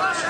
Russia!